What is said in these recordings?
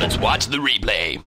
Let's watch the replay.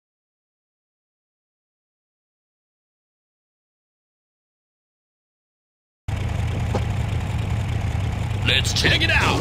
Let's check it out.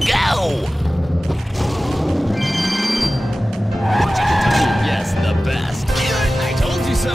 Go! Yes, the best. I told you so.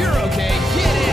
You're okay. Get in.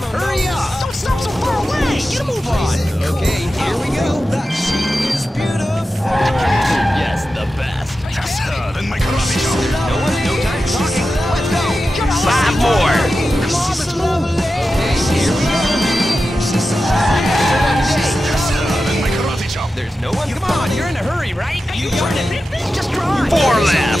There's no one. Come on, you're in a hurry, right? You got it! Just drive! Four left.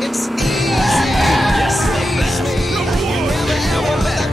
Yes, the best. There's no one better.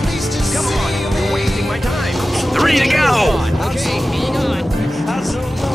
Come on, you're wasting my time. Three to go. Okay, hang on.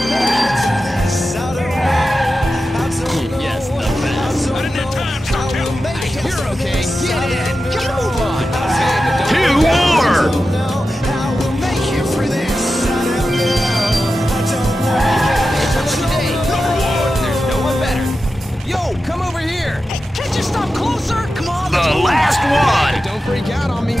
Come over here! Hey, can't you stop closer? Come on, The last one! Hey, don't freak out on me. I'm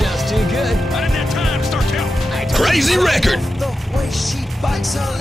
just too good. I didn't have time to start counting. Crazy record! The way she bites her